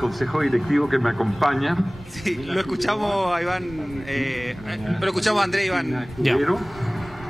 consejo directivo que me acompaña. Sí, lo escuchamos a Iván, eh, lo escuchamos a Andrés Iván. Escudero,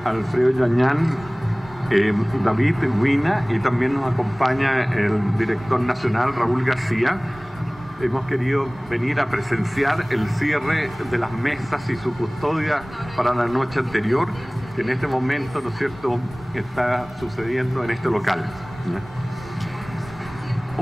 Alfredo Yañán, eh, David Huina y también nos acompaña el director nacional Raúl García. Hemos querido venir a presenciar el cierre de las mesas y su custodia para la noche anterior, que en este momento, ¿no es cierto?, está sucediendo en este local.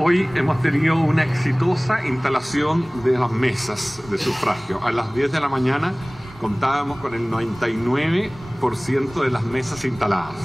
Hoy hemos tenido una exitosa instalación de las mesas de sufragio. A las 10 de la mañana contábamos con el 99% de las mesas instaladas.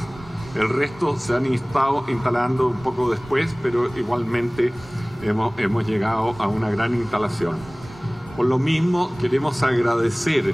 El resto se han estado instalando un poco después, pero igualmente hemos, hemos llegado a una gran instalación. Por lo mismo, queremos agradecer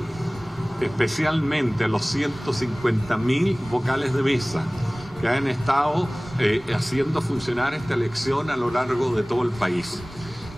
especialmente a los 150.000 vocales de mesa que han estado eh, haciendo funcionar esta elección a lo largo de todo el país.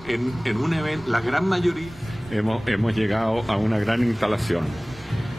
En, en un evento, la gran mayoría hemos, hemos llegado a una gran instalación.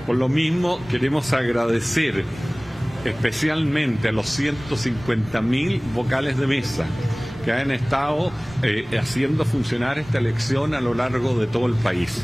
Por lo mismo, queremos agradecer especialmente a los 150.000 vocales de mesa que han estado eh, haciendo funcionar esta elección a lo largo de todo el país.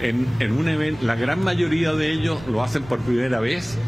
En, en un evento, la gran mayoría de ellos lo hacen por primera vez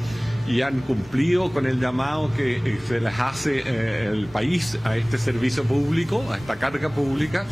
y han cumplido con el llamado que eh, se les hace eh, el país a este servicio público, a esta carga pública,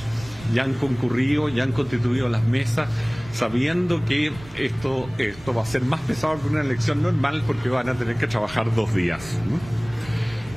y han concurrido, ya han constituido las mesas, sabiendo que esto, esto va a ser más pesado que una elección normal porque van a tener que trabajar dos días.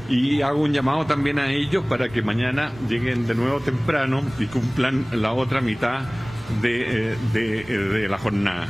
Y hago un llamado también a ellos para que mañana lleguen de nuevo temprano y cumplan la otra mitad de, eh, de la jornada.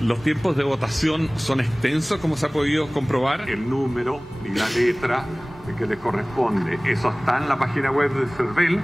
Los tiempos de votación son extensos, como se ha podido comprobar. El número y la letra que les corresponde. Eso está en la página web de CERVEL.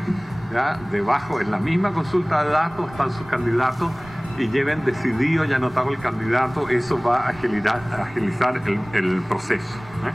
¿ya? Debajo, en la misma consulta de datos, están sus candidatos y lleven decidido y anotado el candidato. Eso va a agilizar, agilizar el, el, proceso. ¿eh?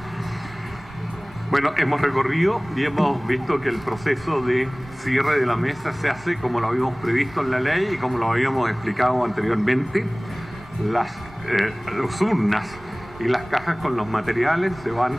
Bueno, hemos recorrido y hemos visto que el proceso de cierre de la mesa se hace como lo habíamos previsto en la ley y como lo habíamos explicado anteriormente las, eh, las urnas y las cajas con los materiales se van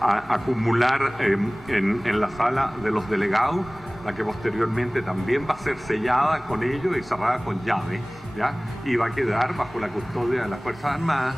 a acumular eh, en, en, la sala de los delegados, la que posteriormente también va a ser sellada con ellos y cerrada con llave, ¿ya? y va a quedar bajo la custodia de las Fuerzas Armadas,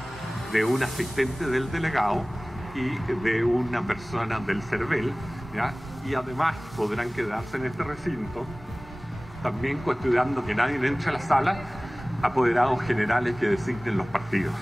de un asistente del delegado y de una persona del CERVEL, ¿ya? y además podrán quedarse en este recinto, también custodiando que nadie entre a la sala, apoderados generales que designen los partidos.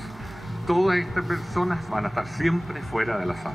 Todas estas personas van a estar siempre fuera de la sala.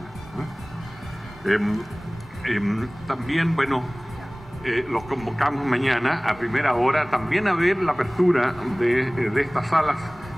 ¿eh? Eh, eh, también, bueno, los convocamos mañana a primera hora también a ver la apertura de, de, estas salas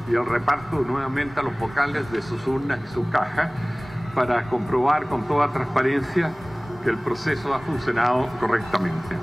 y el reparto nuevamente a los vocales de sus urnas y su caja para comprobar con toda transparencia que el proceso ha funcionado correctamente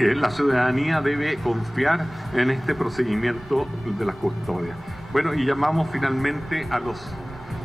la ciudadanía debe confiar en este procedimiento de la custodia. Bueno, y llamamos finalmente a los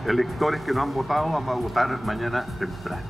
electores que no han votado, vamos a votar mañana temprano.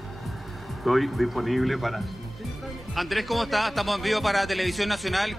Estoy disponible para... Andrés, ¿cómo está? Estamos en vivo para Televisión Nacional.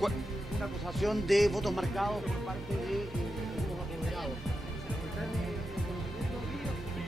Una acusación de votos marcados por parte de eh,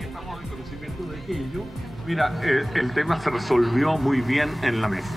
Estamos en conocimiento de ello. Mira, eh, el tema se resolvió muy bien en la mesa.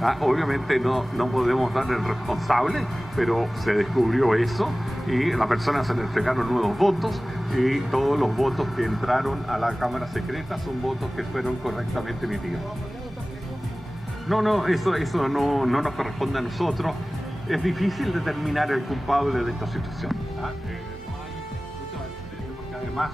¿ah? Obviamente no, no podemos dar el responsable, pero se descubrió eso y la persona se le entregaron nuevos votos y todos los votos que entraron a la Cámara Secreta son votos que fueron correctamente emitidos. No, no, eso, eso no, no nos corresponde a nosotros. Es difícil determinar el culpable de esta situación. ¿ah? Eh, porque además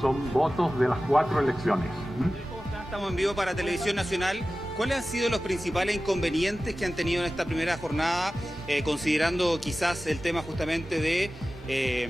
son votos de las cuatro elecciones. Estamos en vivo para Televisión Nacional. ¿Cuáles han sido los principales inconvenientes que han tenido en esta primera jornada, eh, considerando quizás el tema justamente de eh,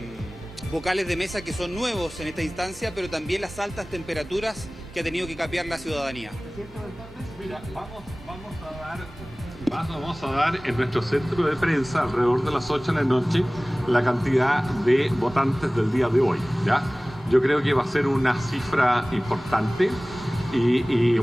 vocales de mesa que son nuevos en esta instancia, pero también las altas temperaturas que ha tenido que capear la ciudadanía? Mira, vamos, vamos a dar Vamos a dar en nuestro centro de prensa, alrededor de las 8 de la noche, la cantidad de votantes del día de hoy. ¿ya? Yo creo que va a ser una cifra importante y, y,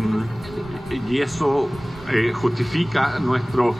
y eso eh, justifica nuestro,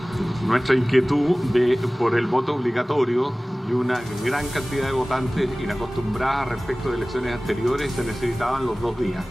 nuestra inquietud de, por el voto obligatorio y una gran cantidad de votantes inacostumbradas respecto de elecciones anteriores se necesitaban los dos días,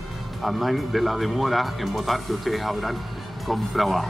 además de la demora en votar que ustedes habrán comprobado.